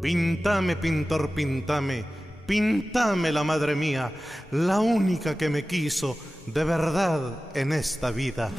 Pintame, pintor, pintame, pintame la madre mía, la única que me quiso de verdad en esta vida.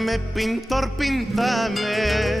Píntame, pintor, píntame,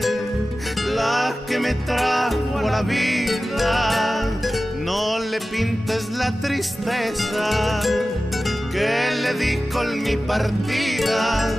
la que me trajo la vida. No le pintes la tristeza que le di con mi partida.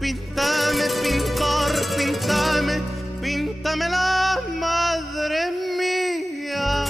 Píntame, pintor, píntame, píntame la madre mía,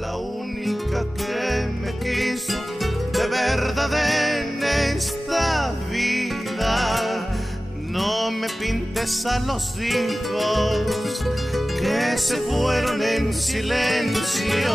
la única que me quiso de verdad me pintes a los hijos que se fueron en silencio.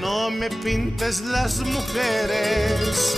No me pintes las mujeres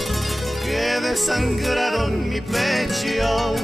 que desangraron mi pecho.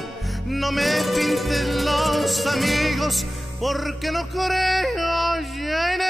No me pintes los amigos porque no creo ya en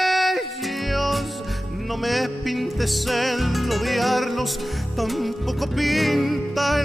ellos. No me pintes el odiarlos, tampoco pinta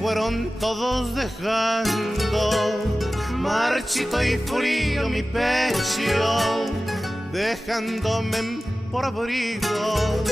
Fueron todos dejando. Marchito y frío mi pecho, dejándome por abrigo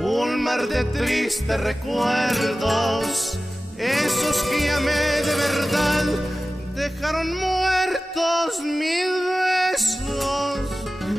un mar de tristes recuerdos, esos que amé de verdad, dejaron muertos mil besos,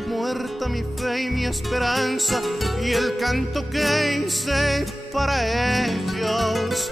muerta mi fe y mi esperanza y el canto que hice para ellos.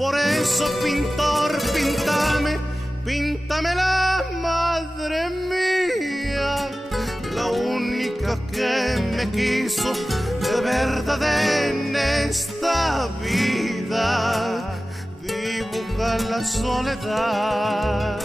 Por eso, pintor, pintame Píntame la madre mía, la única que me quiso de verdad en esta vida. Dibuja la soledad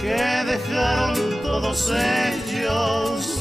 que dejaron todos ellos.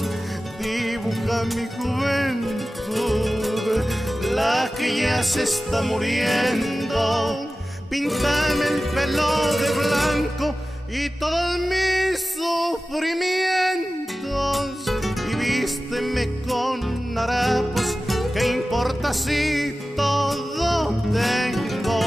Que ya se está muriendo Píntame el pelo de blanco y todos mis sufrimientos y vísteme con harapos. ¿Qué importa si todo tengo?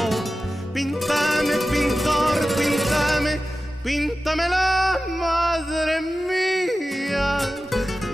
Píntame, pintor, píntame, píntame la madre mía,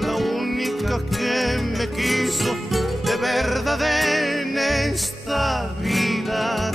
la única que me quiso verdad en esta vida.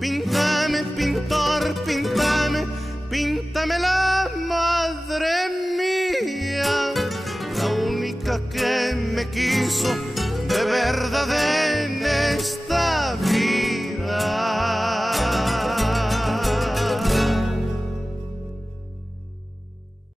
Píntame, pintor, píntame, píntame la madre mía, la única que me quiso de verdad